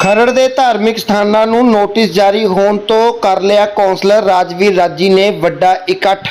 ਖਰੜ ਦੇ ਧਾਰਮਿਕ ਸਥਾਨਾਂ ਨੂੰ ਨੋਟਿਸ ਜਾਰੀ ਹੋਣ ਤੋਂ ਕਰ ਲਿਆ ਕੌਂਸਲਰ ਰਾਜਵੀਰ ਰਾਜੀ ਨੇ ਵੱਡਾ ਇਕੱਠ।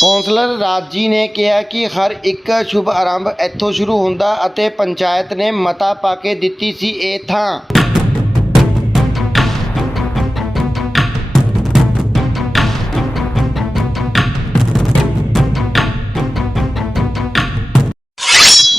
ਕੌਂਸਲਰ ਰਾਜੀ ਨੇ ਕਿਹਾ ਕਿ ਹਰ ਇੱਕ ਸ਼ੁਭ ਆਰੰਭ ਇੱਥੋਂ ਸ਼ੁਰੂ ਹੁੰਦਾ ਅਤੇ ਪੰਚਾਇਤ ਨੇ ਮਤਾ ਪਾ ਕੇ ਦਿੱਤੀ ਸੀ ਇਹ ਥਾਂ।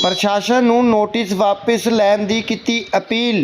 ਪ੍ਰਸ਼ਾਸਨ ਨੂੰ ਨੋਟਿਸ ਵਾਪਸ ਲੈਣ ਦੀ ਕੀਤੀ ਅਪੀਲ।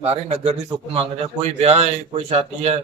ਸਾਰੇ ਨਗਰ ਦੀ ਸੁੱਖ ਮੰਗਦੇ ਆ ਕੋਈ ਵਿਆਹ ਹੈ, ਕੋਈ ਸ਼ਾਦੀ ਹੈ,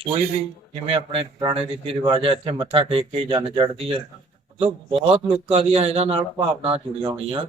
ਕੋਈ ਵੀ, ਜਿਵੇਂ ਆਪਣੇ ਪੁਰਾਣੇ ਰੀਤੀ ਰਿਵਾਜ ਹੈ, ਇੱਥੇ ਮੱਥਾ ਟੇਕ ਕੇ ਹੀ ਜਨ ਚੜਦੀ ਹੈ। ਮਤਲਬ ਬਹੁਤ ਲੋਕਾਂ ਦੀਆਂ ਇਹਨਾਂ ਨਾਲ ਭਾਵਨਾ ਜੁੜੀਆਂ ਹੋਈਆਂ।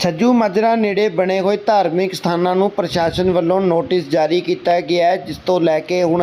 ਛੱਜੂ ਮਾਜਰਾ ਨੇੜੇ ਬਣੇ ਹੋਏ ਧਾਰਮਿਕ ਸਥਾਨਾਂ ਨੂੰ ਪ੍ਰਸ਼ਾਸਨ ਵੱਲੋਂ ਨੋਟਿਸ ਜਾਰੀ ਕੀਤਾ ਗਿਆ ਹੈ, ਜਿਸ ਤੋਂ ਲੈ ਕੇ ਹੁਣ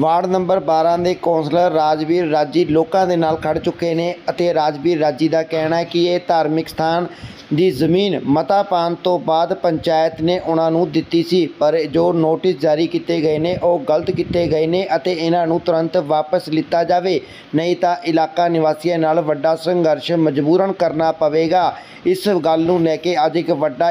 ਵਾਰਡ ਨੰਬਰ 12 ਦੇ ਕੌਂਸਲਰ ਰਾਜਵੀਰ ਰਾਜੀ ਲੋਕਾਂ ਦੇ ਨਾਲ ਖੜ ਚੁੱਕੇ ਨੇ ਅਤੇ ਰਾਜਵੀਰ ਰਾਜੀ ਦਾ ਕਹਿਣਾ ਹੈ ਕਿ ਇਹ ਧਾਰਮਿਕ ਸਥਾਨ ਦੀ ਜ਼ਮੀਨ ਮਤਾ ਪਾਉਣ ਤੋਂ ਬਾਅਦ ਪੰਚਾਇਤ ਨੇ ਉਹਨਾਂ ਨੂੰ ਦਿੱਤੀ ਸੀ, ਪਰ ਜੋ ਨੋਟਿਸ ਜਾਰੀ ਕੀਤੇ ਗਏ ਨੇ, ਉਹ ਗਲਤ ਕੀਤੇ ਗਏ ਨੇ ਅਤੇ ਇਹਨਾਂ ਨੂੰ ਤੁਰੰਤ ਵਾਪਸ ਲਿੱਤਾ ਜਾਵੇ। ਨਹੀਂ ਤਾਂ ਇਲਾਕਾ ਨਿਵਾਸੀਆਂ ਨਾਲ ਵੱਡਾ ਸੰਘਰਸ਼ ਮਜਬੂਰਨ ਕਰਨਾ ਪਵੇਗਾ। ਇਸ ਗੱਲ ਨੂੰ ਲੈ ਕੇ ਅੱਜ ਇੱਕ ਵੱਡਾ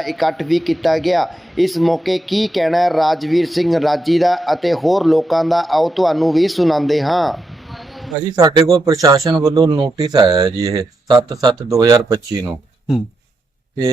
ਇਕੱਠ ਵੀ ਕੀਤਾ ਗਿਆ। ਇਸ ਮੌਕੇ ਕੀ ਕਹਿਣਾ ਹੈ ਰਾਜਵੀਰ ਸਿੰਘ ਰਾਜੀ ਦਾ ਅਤੇ ਹੋਰ ਲੋਕਾਂ ਦਾ ਆਓ ਤੁਹਾਨੂੰ ਵੀ ਸੁਣਾਉਂਦੇ ਹਾਂ। ਅਜੀ ਸਾਡੇ ਕੋਲ ਪ੍ਰਸ਼ਾਸਨ ਵੱਲੋਂ ਨੋਟਿਸ ਆਇਆ ਹੈ ਜੀ ਇਹ 7/7/2025 ਨੂੰ। ਤੇ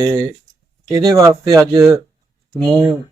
ਇਹਦੇ ਵਾਸਤੇ ਅੱਜ ਸਮੂਹ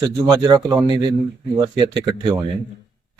ਸੱਜੂ ਮਾਜਰਾ ਕਲੋਨੀ ਦੇ ਨਿਵਾਸੀ ਇੱਥੇ ਇਕੱਠੇ ਹੋਏ ਨੇ।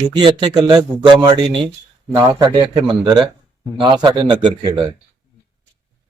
ਕਿਉਂਕਿ ਇੱਥੇ ਇਕੱਲਾ ਗੁੱਗਾ ਮਾੜੀ ਨਹੀਂ ਨਾਲ ਸਾਡੇ ਇੱਥੇ ਮੰਦਿਰ ਹੈ ਨਾਲ ਸਾਡੇ ਨਗਰ ਖੇੜਾ ਹੈ।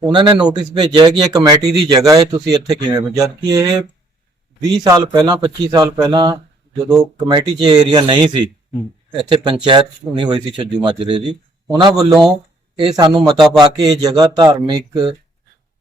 ਉਹਨਾਂ ਨੇ ਨੋਟਿਸ ਭੇਜਿਆ ਕਿ ਇਹ ਕਮੇਟੀ ਦੀ ਜਗ੍ਹਾ ਹੈ ਤੁਸੀਂ ਇੱਥੇ ਕਿਵੇਂ ਜਦ ਕਿ ਇਹ 20 ਸਾਲ ਪਹਿਲਾਂ 25 ਸਾਲ ਪਹਿਲਾਂ ਜਦੋਂ ਕਮੇਟੀ 'ਚ ਏਰੀਆ ਨਹੀਂ ਸੀ ਇੱਥੇ ਪੰਚਾਇਤ ਚੁਣੀ ਹੋਈ ਸੀ ਛੱਜੂ ਮਾਜਰੇ ਦੀ। ਉਹਨਾਂ ਵੱਲੋਂ ਇਹ ਸਾਨੂੰ ਮਤਾ ਪਾ ਕੇ ਇਹ ਜਗ੍ਹਾ ਧਾਰਮਿਕ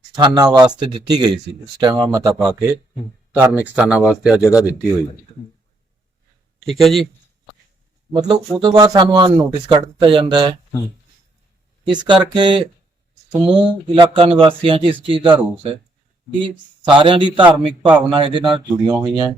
ਸਥਾਨਾਂ ਵਾਸਤੇ ਦਿੱਤੀ ਗਈ ਸੀ। ਇਸ ਟਾਈਮ ਮਤਾ ਪਾ ਕੇ ਧਾਰਮਿਕ ਸਥਾਨਾਂ ਵਾਸਤੇ ਆ ਜਗ੍ਹਾ ਦਿੱਤੀ ਹੋਈ ਸੀ ਠੀਕ ਹੈ ਜੀ? ਮਤਲਬ ਉਹ ਤੋਂ ਬਾਅਦ ਸਾਨੂੰ ਆ ਨੋਟਿਸ ਕੱਢ ਦਿੱਤਾ ਜਾਂਦਾ ਹੈ। ਇਸ ਕਰਕੇ ਸਮੂਹ ਇਲਾਕਾ ਨਿਵਾਸੀਆਂ 'ਚ ਇਸ ਚੀਜ਼ ਦਾ ਰੋਸ ਹੈ ਕਿ ਸਾਰਿਆਂ ਦੀ ਧਾਰਮਿਕ ਭਾਵਨਾ ਇਹਦੇ ਨਾਲ ਜੁੜੀਆਂ ਹੋਈਆਂ ਹੈ।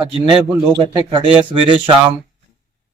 ਆ ਜਿੰਨੇ ਲੋਕ ਇੱਥੇ ਖੜੇ ਆ ਸਵੇਰੇ ਸ਼ਾਮ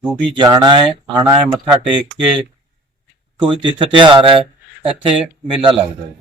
ਡਿਊਟੀ ਜਾਣਾ ਹੈ ਆਣਾ ਹੈ ਮੱਥਾ ਟੇਕ ਕੇ ਕੋਈ ਤਿੱਥ ਤਿਉਹਾਰ ਹੈ ਇੱਥੇ ਮੇਲਾ ਲੱਗਦਾ ਹੈ।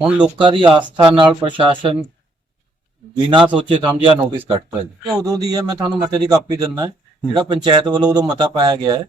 ਹੁਣ ਲੋਕਾਂ ਦੀ ਆਸਥਾ ਨਾਲ ਪ੍ਰਸ਼ਾਸਨ ਬਿਨਾਂ ਸੋਚੇ ਸਮਝਿਆ ਨੋਟਿਸ ਕੱਟਦਾ ਹੈ। ਉਦੋਂ ਦੀ ਹੈ ਮੈਂ ਤੁਹਾਨੂੰ ਮਤੇ ਦੀ ਕਾਪੀ ਦਿੰਦਾ ਜਿਹੜਾ ਪੰਚਾਇਤ ਵੱਲੋਂ ਉਦੋਂ ਮਤਾ ਪਾਇਆ ਗਿਆ ਹੈ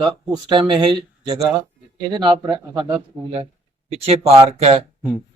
ਤਾਂ ਉਸ ਟਾਈਮ ਇਹ ਜਗ੍ਹਾ ਇਹਦੇ ਨਾਲ ਸਾਡਾ ਸਕੂਲ ਹੈ ਪਿੱਛੇ ਪਾਰਕ ਹੈ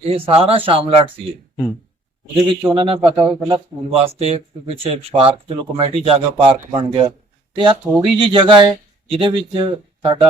ਇਹ ਸਾਰਾ ਸ਼ਾਮਲਾਟ ਸੀ ਇਹ। ਉਹਦੇ ਵਿੱਚ ਉਹਨਾਂ ਨੇ ਪਤਾ ਹੋਇਆ ਪਹਿਲਾਂ ਸਕੂਲ ਵਾਸਤੇ ਪਿੱਛੇ ਪਾਰਕ ਚਲੋ ਕਮੇਟੀ ਜਾ ਕੇ ਪਾਰਕ ਬਣ ਗਿਆ। ਤੇ ਆ ਥੋੜੀ ਜੀ ਜਗ੍ਹਾ ਹੈ ਜਿਹਦੇ ਵਿੱਚ ਸਾਡਾ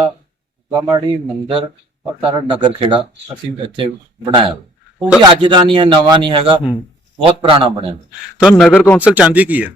ਗਮਾੜੀ ਮੰਦਿਰ ਔਰ ਸਾਰਾ ਨਗਰ ਖੇੜਾ ਅਸੀਂ ਇੱਥੇ ਬਣਾਇਆ ਉਹ ਵੀ ਅੱਜ ਦਾ ਨਹੀਂ ਹੈ ਨਵਾਂ ਨਹੀਂ ਹੈਗਾ। ਬਹੁਤ ਪੁਰਾਣਾ ਬਣਿਆ ਤਾਂ ਨਗਰ ਕੌਂਸਲ ਚਾਹੁੰਦੀ ਕੀ ਹੈ?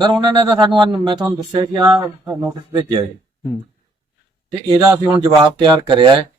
ਸਰ ਉਹਨਾਂ ਨੇ ਤਾਂ ਸਾਨੂੰ ਮੈਂ ਤੁਹਾਨੂੰ ਦੱਸਿਆ ਕਿ ਆ ਨੋਟਿਸ ਭੇਜਿਆ ਹੈ। ਤੇ ਇਹਦਾ ਅਸੀਂ ਹੁਣ ਜਵਾਬ ਤਿਆਰ ਕਰਿਆ ਹੈ।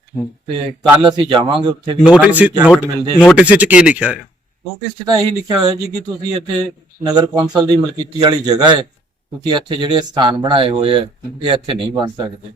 ਤੇ ਕੱਲ ਅਸੀਂ ਜਾਵਾਂਗੇ ਉੱਥੇ ਵੀ। ਨੋਟਿਸ। ਨੋਟਿਸ ਵਿੱਚ ਕੀ ਲਿਖਿਆ ਹੈ? ਨੋਟਿਸ 'ਚ ਤਾਂ ਇਹੀ ਲਿਖਿਆ ਹੋਇਆ ਜੀ ਕਿ ਤੁਸੀਂ ਇੱਥੇ ਨਗਰ ਕੌਂਸਲ ਦੀ ਮਲਕੀਤੀ ਵਾਲੀ ਜਗ੍ਹਾ ਹੈ। ਤੁਸੀਂ ਇੱਥੇ ਜਿਹੜੇ ਸਥਾਨ ਬਣਾਏ ਹੋਏ ਆ ਇਹ ਇੱਥੇ ਨਹੀਂ ਬਣ ਸਕਦੇ।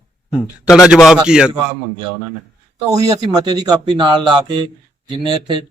ਤੁਹਾਡਾ ਜਵਾਬ ਕੀ ਹੈ? ਜਵਾਬ ਮੰਗਿਆ ਉਹਨਾਂ ਨੇ। ਤਾਂ ਉਹੀ ਅਸੀਂ ਮਤੇ ਦੀ ਕਾਪੀ ਨਾਲ ਲਾ ਕੇ ਜਿੰਨੇ ਇੱਥੇ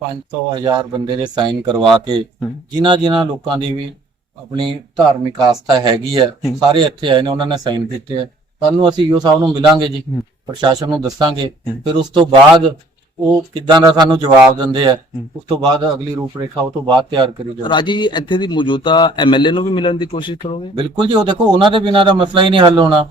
500 1000 ਬੰਦੇ ਦੇ ਸਾਈਨ ਕਰਵਾ ਕੇ ਜਿਨ੍ਹਾਂ ਜਿਨ੍ਹਾਂ ਲੋਕਾਂ ਦੀ ਵੀ ਆਪਣੀ ਧਾਰਮਿਕ ਆਸਥਾ ਹੈਗੀ ਹੈ। ਸਾਰੇ ਇੱਥੇ ਆਏ ਨੇ ਉਹਨਾਂ ਨੇ ਸਾਈਨ ਕੀਤੇ ਆ। ਕੱਲ ਨੂੰ ਅਸੀਂ ਈਓ ਸਾਹਿਬ ਨੂੰ ਮਿਲਾਂਗੇ ਜੀ ਪ੍ਰਸ਼ਾਸਨ ਨੂੰ ਦੱਸਾਂਗੇ। ਫਿਰ ਉਸ ਤੋਂ ਬਾਅਦ ਉਹ ਕਿੱਦਾਂ ਦਾ ਸਾਨੂੰ ਜਵਾਬ ਦਿੰਦੇ ਆ ਉਸ ਤੋਂ ਬਾਅਦ ਅਗਲੀ ਰੂਪਰੇਖਾ ਉਹ ਤੋਂ ਬਾਅਦ ਤਿਆਰ ਕਰੀ ਜਾਊਗੀ ਰਾਜੀ ਜੀ ਇੱਥੇ ਦੀ ਮੌਜੂਦਾ ਐਮਐਲਏ ਨੂੰ ਵੀ ਮਿਲਣ ਦੀ ਕੋਸ਼ਿਸ਼ ਕਰੋਗੇ? ਬਿਲਕੁਲ ਜੀ ਉਹ ਦੇਖੋ ਉਹਨਾਂ ਦੇ ਬਿਨਾਂ ਦਾ ਮਸਲਾ ਹੀ ਨਹੀਂ ਹੱਲ ਹੋਣਾ।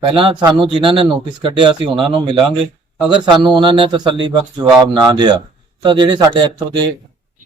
ਪਹਿਲਾਂ ਸਾਨੂੰ ਜਿਨ੍ਹਾਂ ਨੇ ਨੋਟਿਸ ਕੱਢਿਆ ਸੀ ਉਹਨਾਂ ਨੂੰ ਮਿਲਾਂਗੇ। ਅਗਰ ਸਾਨੂੰ ਉਹਨਾਂ ਨੇ ਤਸੱਲੀ ਬਖਸ਼ ਜਵਾਬ ਨਾ ਦਿਆ ਤਾਂ ਜਿਹੜੇ ਸਾਡੇ ਇੱਥੋਂ ਦੇ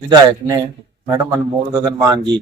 ਵਿਧਾਇਕ ਨੇ ਮੈਡਮ ਅਨਮੋਲ ਗਗਨ ਮਾਨ ਜੀ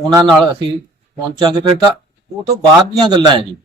ਉਹਨਾਂ ਨਾਲ ਅਸੀਂ ਪਹੁੰਚਾਂਗੇ। ਫਿਰ ਤਾਂ ਉਹ ਤੋਂ ਬਾਅਦ ਦੀਆਂ ਗੱਲਾਂ ਹੈ ਜੀ।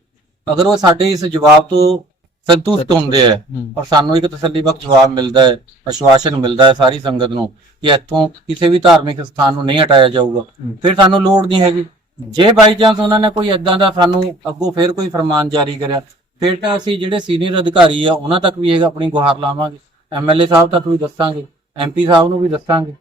ਅਗਰ ਉਹ ਸਾਡੇ ਇਸ ਜਵਾਬ ਤੋਂ ਸੰਤੁਸ਼ਟ ਹੁੰਦੇ ਆ। ਔਰ ਸਾਨੂੰ ਇੱਕ ਤਸੱਲੀ ਬਖਸ਼ ਜਵਾਬ ਮਿਲਦਾ ਹੈ ਆਸ਼ਵਾਸਨ ਮਿਲਦਾ ਹੈ ਸਾਰੀ ਸੰਗਤ ਨੂੰ ਕਿ ਇੱਥੋਂ ਕਿਸੇ ਵੀ ਧਾਰਮਿਕ ਸਥਾਨ ਨੂੰ ਨਹੀਂ ਹਟਾਇਆ ਜਾਊਗਾ। ਫਿਰ ਸਾਨੂੰ ਲੋੜ ਨਹੀਂ ਹੈਗੀ। ਜੇ ਬਾਈ ਚਾਂਸ ਉਹਨਾਂ ਨੇ ਕੋਈ ਇਦਾਂ ਦਾ ਸਾਨੂੰ ਅੱਗੋਂ ਫਿਰ ਕੋਈ ਫਰਮਾਨ ਜਾਰੀ ਕਰਿਆ ਫਿਰ ਤਾਂ ਅਸੀਂ ਜਿਹੜੇ ਸੀਨੀਅਰ ਅਧਿਕਾਰੀ ਆ ਉਹਨਾਂ ਤੱਕ ਵੀ ਇਹ ਆਪਣੀ ਗੁਹਾਰ ਲਾਵਾਂਗੇ। ਐਮਐਲਏ ਸਾਹਿਬ ਤੱਕ ਵੀ ਦੱਸਾਂਗੇ। ਐਮਪੀ ਸਾਹਿਬ ਨੂੰ ਵੀ ਦੱਸਾਂਗੇ।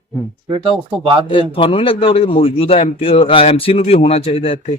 ਫਿਰ ਤਾਂ ਉਸ ਤੋਂ ਬਾਅਦ ਦੇ ਤੁਹਾਨੂੰ ਨਹੀਂ ਲੱਗਦਾ ਉਹਦੇ ਮੌਜੂਦਾ ਐਮਸੀ ਨੂੰ ਵੀ ਹੋਣਾ ਚਾਹੀਦਾ ਇੱਥੇ?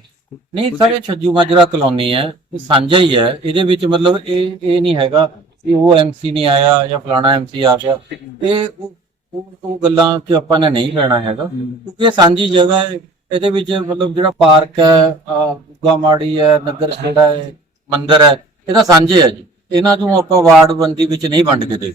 ਨਹੀਂ ਸਾਰੇ ਛੱਜੂ ਮਾਜਰਾ ਕਲੋਨੀ ਹੈ ਇਹ ਸਾਂਝਾ ਹੀ ਹੈ। ਇਹਦੇ ਵਿੱਚ ਮਤਲਬ ਇਹ ਇਹ ਨਹੀਂ ਹੈਗਾ ਕਿ ਉਹ ਐਮਸੀ ਨਹੀਂ ਆਇਆ ਜਾਂ ਫਲਾਣਾ ਐਮਸੀ ਆ ਗਿਆ। ਇਹ ਉਹ- ਉਹ ਉਹ ਗੱਲਾਂ 'ਚ ਆਪਾਂ ਨੇ ਨਹੀਂ ਲੈਣਾ ਹੈਗਾ। ਕਿਉਂਕਿ ਇਹ ਸਾਂਝੀ ਜਗ੍ਹਾ ਹੈ। ਇਹਦੇ ਵਿੱਚ ਮਤਲਬ ਜਿਹੜਾ ਪਾਰਕ ਹੈ ਆ ਗੁੱਗਾ ਮਾੜੀ ਹੈ ਨਗਰ ਖੇੜਾ ਹੈ ਮੰਦਿਰ ਹੈ ਇਹ ਤਾਂ ਸਾਂਝੇ ਹੈ ਜੀ। ਇਹਨਾਂ ਨੂੰ ਆਪਾਂ ਵਾਰਡ ਬੰਦੀ ਵਿੱਚ ਨਹੀਂ ਵੰਡ ਕੇ ਦੇ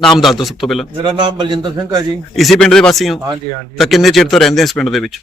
ਨਾਮ ਦੱਸ ਦਿਓ ਸਭ ਤੋਂ ਪਹਿਲਾਂ। ਮੇਰਾ ਨਾਮ ਬਲਜਿੰਦਰ ਸਿੰਘ ਹੈ ਜੀ। ਇਸੇ ਪਿੰਡ ਦੇ ਵਾਸੀ ਹੋ? ਹਾਂਜੀ ਹਾਂਜੀ। ਤਾਂ ਕਿੰਨੇ ਚਿਰ ਤੋਂ ਰਹਿੰਦੇ ਇਸ ਪਿੰਡ ਦੇ ਵਿੱਚ?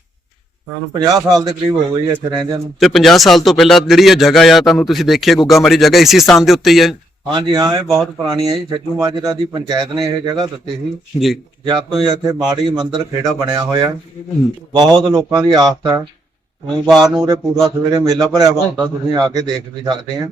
ਸਾਨੂੰ 50 ਸਾਲ ਦੇ ਕਰੀਬ ਹੋ ਗਏ ਜੀ ਇੱਥੇ ਰਹਿੰਦਿਆਂ ਨੂੰ। ਤੇ 50 ਸਾਲ ਤੋਂ ਪਹਿਲਾਂ ਜਿਹੜੀ ਇਹ ਜਗ੍ਹਾ ਆ ਤੁਹਾਨੂੰ ਤੁਸੀਂ ਦੇਖੀਏ ਗੁੱਗਾ ਮਾੜੀ ਜਗ੍ਹਾ ਇਸੇ ਸਥਾਨ ਦੇ ਉੱਤੇ ਹੀ ਹੈ? ਹਾਂਜੀ ਹਾਂ ਇਹ ਬਹੁਤ ਪੁਰਾਣੀ ਹੈ ਜੀ। ਛੱਜੂ ਮਾਜਰਾ ਦੀ ਪੰਚਾਇਤ ਨੇ ਇਹ ਜਗ੍ਹਾ ਦਿੱਤੀ ਸੀ। ਜੀ। ਜਦ ਤੋਂ ਇੱਥੇ ਮਾੜੀ ਮੰਦਿਰ ਖੇੜਾ ਬਣਿਆ ਹੋਇਆ। ਬਹੁਤ ਲੋਕਾਂ ਦੀ ਆਸਥ ਹੈ ਸੋਮਵਾਰ ਨੂੰ ਉਰੇ ਪੂਰਾ ਸਵੇਰੇ ਮੇਲਾ ਭਰਿਆ ਹੁੰਦਾ ਤੁਸੀਂ ਆ ਕੇ ਦੇਖ ਵੀ ਸਕਦੇ ਆ।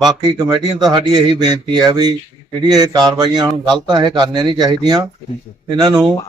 ਬਾਕੀ ਕਮੇਟੀ ਨੂੰ ਤਾਂ ਸਾਡੀ ਇਹੀ ਬੇਨਤੀ ਹੈ ਵੀ ਜਿਹੜੀ ਇਹ ਕਾਰਵਾਈਆਂ ਹੁਣ ਗਲਤ ਆ, ਇਹ ਕਰਨੀਆਂ ਨਹੀਂ ਚਾਹੀਦੀਆਂ। ਇਹਨਾਂ ਨੂੰ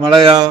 ਮਾੜਾ ਜਿਹਾ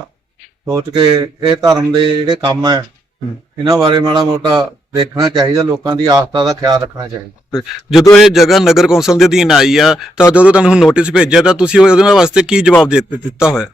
ਸੋਚ ਕੇ ਇਹ ਧਰਮ ਦੇ ਜਿਹੜੇ ਕੰਮ ਹੈ ਇਹਨਾਂ ਬਾਰੇ ਮਾੜਾ ਮੋਟਾ ਦੇਖਣਾ ਚਾਹੀਦਾ, ਲੋਕਾਂ ਦੀ ਆਸਥਾ ਦਾ ਖਿਆਲ ਰੱਖਣਾ ਚਾਹੀਦਾ। ਜਦੋਂ ਇਹ ਜਗ੍ਹਾ ਨਗਰ ਕੌਂਸਲ ਦੇ ਅਧੀਨ ਆਈ ਆ, ਤਾਂ ਜਦੋਂ ਤੁਹਾਨੂੰ ਨੋਟਿਸ ਭੇਜਿਆ, ਤਾਂ ਤੁਸੀਂ ਉਹਦੇ ਵਾਸਤੇ ਕੀ ਜਵਾਬ ਦਿੱਤਾ ਹੋਇਆ?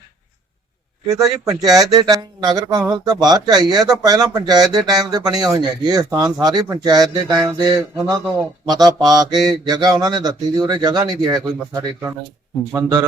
ਇਹ ਤਾਂ ਜੀ ਪੰਚਾਇਤ ਦੇ ਟਾਈਮ ਨਗਰ ਕੌਂਸਲ ਤਾਂ ਬਾਅਦ ਚ ਆਈ ਹੈ ਤਾਂ ਪਹਿਲਾਂ ਪੰਚਾਇਤ ਦੇ ਟਾਈਮ ਤੇ ਬਣੀਆਂ ਹੋਈਆਂ ਜੀ ਇਹ ਸਥਾਨ ਸਾਰੇ ਪੰਚਾਇਤ ਦੇ ਟਾਈਮ ਦੇ ਉਹਨਾਂ ਤੋਂ ਮਤਾ ਪਾ ਕੇ ਜਗ੍ਹਾ ਉਹਨਾਂ ਨੇ ਦਿੱਤੀ ਦੀ ਉਹਦੇ ਜਗ੍ਹਾ ਨਹੀਂ ਦੀ ਹੈ ਕੋਈ ਮੱਥਾ ਟੇਕਣ ਨੂੰ ਮੰਦਿਰ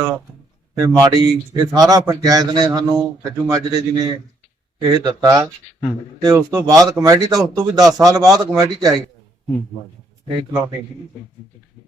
ਤੇ ਮਾੜੀ ਇਹ ਸਾਰਾ ਪੰਚਾਇਤ ਨੇ ਸਾਨੂੰ ਸੱਜੂ ਮਾਜਰੇ ਜੀ ਨੇ ਇਹ ਦਿੱਤਾ। ਤੇ ਉਸ ਤੋਂ ਬਾਅਦ ਕਮੇਟੀ ਤਾਂ ਉਸ ਤੋਂ ਵੀ 10 ਸਾਲ ਬਾਅਦ ਕਮੇਟੀ ਚ ਆਈ। ਇਹ ਕਲੋਨੀ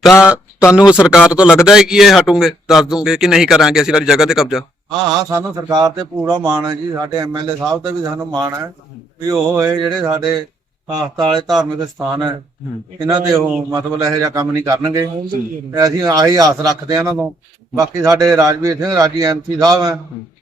ਤਾਂ ਤੁਹਾਨੂੰ ਸਰਕਾਰ ਤੋਂ ਲੱਗਦਾ ਹੈ ਕਿ ਇਹ ਹਟੂਗੇ ਦੱਸ ਦੂੰਗੇ ਕਿ ਨਹੀਂ ਕਰਾਂਗੇ ਅਸੀਂ ਸਾਡੀ ਜਗ੍ਹਾ ਤੇ ਕਬਜ਼ਾ? ਹਾਂ ਹਾਂ ਸਾਨੂੰ ਸਰਕਾਰ ਤੇ ਪੂਰਾ ਮਾਣ ਹੈ ਜੀ ਸਾਡੇ ਐਮਐਲਏ ਸਾਹਿਬ ਤੇ ਵੀ ਸਾਨੂੰ ਮਾਣ ਹੈ ਵੀ ਉਹ ਇਹ ਜਿਹੜੇ ਸਾਡੇ ਆਸਥਾ ਵਾਲੇ ਧਾਰਮਿਕ ਸਥਾਨ ਹੈ ਇਹਨਾਂ ਤੇ ਉਹ ਮਤਲਬ ਇਹੋ ਜਿਹਾ ਕੰਮ ਨਹੀਂ ਕਰਨਗੇ। ਤੇ ਅਸੀਂ ਆਹੀ ਆਸ ਰੱਖਦੇ ਹਾਂ ਇਹਨਾਂ ਤੋਂ। ਬਾਕੀ ਸਾਡੇ ਰਾਜਵੀਰ ਸਿੰਘ ਰਾਜੀ ਐਮਸੀ ਸਾਹਿਬ ਹੈ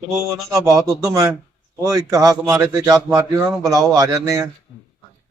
ਉਹ ਉਹਨਾਂ ਦਾ ਬਹੁਤ ਉਦਮ ਹੈ। ਉਹ ਇੱਕ ਹਾਕ ਮਾਰੇ ਤੇ ਚਾਤ ਮਾਰਜੀ ਉਹਨਾਂ ਨੂੰ ਬੁਲਾਓ ਆ ਜਾਂਦੇ ਆ।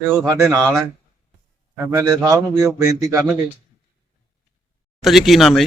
ਤੇ ਉਹ ਸਾਡੇ ਨਾਲ ਹੈ। ਐਮਐਲਏ ਸਾਹਿਬ ਨੂੰ ਵੀ ਉਹ ਬੇਨਤੀ ਕਰਨਗੇ। ਤਾਂ ਜੀ ਕੀ ਨਾਮ ਹੈ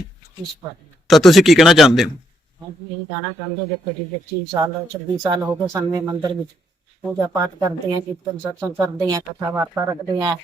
ਤਾਂ ਤੁਸੀਂ ਕੀ ਕਹਿਣਾ ਚਾਹੁੰਦੇ ਹੋ? ਅਸੀਂ ਇਹ ਗਾਣਾ ਚਾਹੁੰਦੇ ਦੇਖੋ ਜੀ 25 ਸਾਲ 26 ਸਾਲ ਹੋ ਗਏ ਸੰਵੇਂ ਮੰਦਿਰ ਵਿੱਚ। ਪੂਜਾ ਪਾਠ ਕਰਦੇ ਆ ਕੀਰਤਨ ਸਤਸੰਗ ਕਰਦੇ ਆ ਕਥਾ ਵਾਰਤਾ ਰੱਖਦੇ ਆ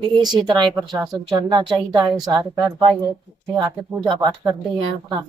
ਵੀ ਇਸੇ ਤਰ੍ਹਾਂ ਹੀ ਪ੍ਰਸ਼ਾਸਨ ਚੱਲਣਾ ਚਾਹੀਦਾ ਹੈ। ਸਾਰੇ ਭੈਣ ਭਾਈ ਇੱਥੇ ਆ ਕੇ ਪੂਜਾ ਪਾਠ ਕਰਦੇ ਆ ਆਪਣਾ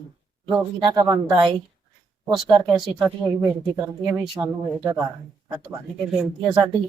ਜੋ ਵੀ ਨਾ ਬਣਦਾ ਹੈ। ਉਸ ਕਰਕੇ ਅਸੀਂ ਤੁਹਾਡੀ ਇਹ ਬੇਨਤੀ ਕਰਦੇ ਆ ਵੀ ਸਾਨੂੰ ਇਹ ਜਗ੍ਹਾ ਹੱਥ ਬੰਨ੍ਹ ਕੇ ਬੇਨਤੀ ਹੈ ਸਾਡੀ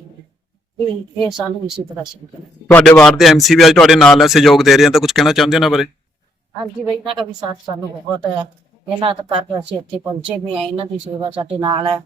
ਵੀ ਇਹ ਸਾਨੂੰ ਇਸੇ ਤਰ੍ਹਾਂ ਸਿੱਖਣਾ ਤੁਹਾਡੇ ਵਾਰਡ ਦੇ ਐਮਸੀ ਵੀ ਅੱਜ ਤੁਹਾਡੇ ਨਾਲ ਹੈ ਸਹਿਯੋਗ ਦੇ ਰਹੇ ਆ ਤਾਂ ਕੁਝ ਕਹਿਣਾ ਚਾਹੁੰਦੇ ਹੋ ਨਾ ਬਾਰੇ? ਹਾਂਜੀ ਬਈ ਇਹਨਾਂ ਦਾ ਵੀ ਸਾਥ ਸਾਨੂੰ ਬਹੁਤ ਹੈ। ਇਹਨਾਂ ਦਾ ਕਰਕੇ ਅਸੀਂ ਇੱਥੇ ਪਹੁੰਚੇ ਵੀ ਆ ਇਹਨਾਂ ਦੀ ਸੇਵਾ ਸਾਡੇ ਨਾਲ ਹੈ।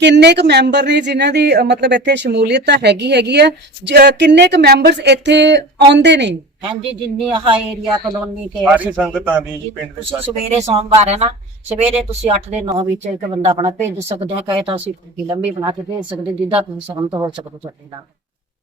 ਕਿੰਨੇ ਕੁ ਮੈਂਬਰ ਨੇ ਜਿਨ੍ਹਾਂ ਦੀ ਅ, ਮਤਲਬ ਇੱਥੇ ਸ਼ਮੂਲੀਅਤ ਤਾਂ ਹੈਗੀ ਹੈਗੀ ਆ ਜ- ਕਿੰਨੇ ਕੁ ਮੈਂਬਰਸ ਇੱਥੇ ਆਉਂਦੇ ਨੇ? ਹਾਂਜੀ ਜਿੰਨੀ ਆਹ ਏਰੀਆ ਕਲੋਨੀ ਕੇ ਸਾਰੀ ਸੰਗਤਾਂ ਦੀ ਜੀ ਪਿੰਡ ਦੇ ਤੁਸੀਂ ਸਵੇਰੇ ਸੋਮਵਾਰ ਹੈ ਨਾ ਸਵੇਰੇ ਤੁਸੀਂ 8 ਦੇ 9 ਵਿੱਚ ਇੱਕ ਬੰਦਾ ਆਪਣਾ ਭੇਜ ਸਕਦੇ ਆ ਕਹੇ ਤਾਂ ਅਸੀਂ ਕੀ ਲੰਬੀ ਬਣਾ ਕੇ ਭੇਜ ਸਕਦੇ ਜਿੱਦਾਂ ਤੁਸੀਂ ਸੰਗਤ ਹੋ ਸਕਦੇ ਤੁਹਾਡੇ ਨਾਲ।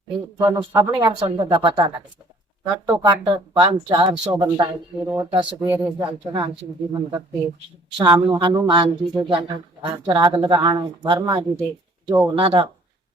ਇਹ ਤੁਹਾਨੂੰ ਆਪਣੇ ਆਪ ਸੰਗਤ ਦਾ ਪਤਾ ਲੱਗੇਗਾ ਘੱਟੋ ਘੱਟ 5-400 ਬੰਦਾ ਹੈ। ਫਿਰ ਉਹ ਸਵੇਰੇ ਜਲ ਚੜਾਉਣ ਸ਼ਿਵ ਜੀ ਮੰਦਰ ਤੇ, ਸ਼ਾਮ ਨੂੰ ਹਨੂਮਾਨ ਜੀ ਦੇ ਜਲ ਚਰਾਗ ਲਗਾਉਣ, ਵਰਮਾ ਜੀ ਦੇ ਜੋ ਉਹਨਾਂ ਦਾ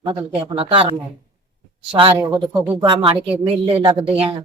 ਮਤਲਬ ਕਿ ਆਪਣਾ ਘਰ ਹੈ। ਸਾਰੇ ਉਹ ਦੇਖੋ ਗੁੱਗਾ ਮਾਰ ਕੇ ਮੇਲੇ ਲੱਗਦੇ ਆ।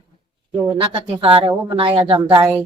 ਜੋ ਨਾ ਦਾ ਤਿਉਹਾਰ ਹੈ ਉਹ ਮਨਾਇਆ ਜਾਂਦਾ ਹੈ।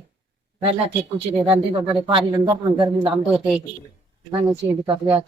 ਪਹਿਲਾਂ ਤੇ ਕੁਝ ਦੇ ਰਹਿੰਦੇ ਤਾਂ ਬੜੇ ਭਾਰੀ ਲੰਗਰ ਲੰਗਰ ਵੀ ਲਾਉਂਦੇ ਤੇ ਮੈਨੂੰ ਚੇਂਜ ਕਰ ਲਿਆ।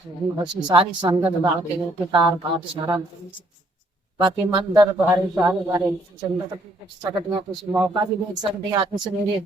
ਅਸੀਂ ਸਾਰੀ ਸੰਗਤ ਨਾਲ ਕੇ ਤਿਉਹਾਰ ਬਾਤ ਸਾਰਾ ਬਾਕੀ ਮੰਦਰ ਬਾਰੇ ਸਾਰੇ ਬਾਰੇ ਪੁੱਛ ਸਕਦੀਆਂ ਤੁਸੀਂ ਮੌਕਾ ਵੀ ਦੇਖ ਸਕਦੇ ਆ ਕਿ ਸਵੇਰੇ।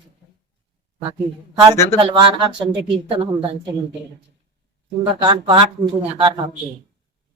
ਬਾਕੀ ਹਰ ਮੰਗਲਵਾਰ ਹਰ ਸੰਡੇ ਕੀਰਤਨ ਹੁੰਦਾ ਇੱਥੇ ਹੁੰਦੇ ਸੁੰਦਰਕਾਂਡ ਪਾਠ ਹੁੰਦੇ ਆ ਹਰ ਹਫ਼ਤੇ।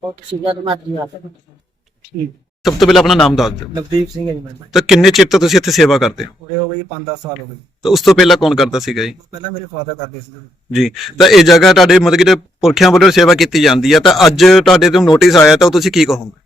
ਉਹ ਤੁਸੀਂ ਜਦ ਮਰਜ਼ੀ ਆ ਸਕਦੇ ਸਭ ਤੋਂ ਪਹਿਲਾਂ ਆਪਣਾ ਨਾਮ ਦੱਸ ਦਿਓ। ਨਵਦੀਪ ਸਿੰਘ ਹੈ ਜੀ ਮੈਂ। ਤਾਂ ਕਿੰਨੇ ਚਿਰ ਤੋਂ ਤੁਸੀਂ ਇੱਥੇ ਸੇਵਾ ਕਰਦੇ ਹੋ? ਪੂਰੇ ਹੋ ਗਏ 5-10 ਸਾਲ ਹੋ ਗਏ। ਤਾਂ ਉਸ ਤੋਂ ਪਹਿਲਾਂ ਕੌਣ ਕਰਦਾ ਸੀਗਾ ਜੀ? ਪਹਿਲਾਂ ਮੇਰੇ ਫਾਦਰ ਕਰਦੇ ਸੀ। ਜੀ। ਤਾਂ ਇਹ ਜਗ੍ਹਾ ਤੁਹਾਡੇ ਮਤਲਬ ਕਿ ਪੁਰਖਿਆਂ ਵੱਲੋਂ ਸੇਵਾ ਕੀਤੀ ਜਾਂਦੀ ਆ ਤਾਂ ਅੱਜ ਤੁਹਾਡੇ ਤੋਂ ਨੋਟਿਸ ਆਇਆ ਤਾਂ ਉਹ ਤੁਸੀਂ ਕੀ ਕਹੋਗੇ?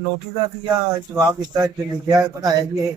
ਨੋਟਿਸ ਦਾ ਕੀ ਆ ਜਵਾਬ ਦਿੱਤਾ ਕਿ ਲਿਖਿਆ ਹੈ, ਪੜਾਇਆ ਜੀ ਇਹ।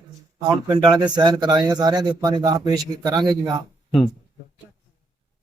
ਹੁਣ ਪਿੰਡ ਵਾਲਿਆਂ ਦੇ ਸਾਈਨ ਕਰਾਏ ਆ ਸਾਰਿਆਂ ਦੇ ਆਪਾਂ ਨੇ ਗਾਹ ਪੇਸ਼ ਕੀ ਕਰਾਂਗੇ ਜੀ ਗਾਹ। ਹੂੰ।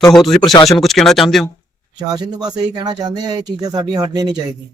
ਤਾਂ ਹੋਰ ਤੁਸੀਂ ਪ੍ਰਸ਼ਾਸਨ ਨੂੰ ਕੁਝ ਕਹਿਣਾ ਚਾਹੁੰਦੇ ਹੋ? ਸ਼ਾਸਨ ਨੂੰ ਬਸ ਇਹੀ ਕਹਿਣਾ ਚਾਹੁੰਦੇ ਆ ਇਹ ਚੀਜ਼ਾਂ ਸਾਡੀਆਂ ਹਟਣੀਆਂ ਨਹੀਂ ਚਾਹੀਦੀਆਂ।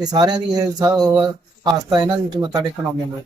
ਇਹ ਸਾਰਿਆਂ ਦੀ ਇਹ ਸ- ਉਹ ਆਸਥਾ ਇਹਨਾਂ ਦੇ ਵਿੱਚ ਮੱਥਾ ਟੇਕਣ ਆਉਂਦੇ ਨੇ।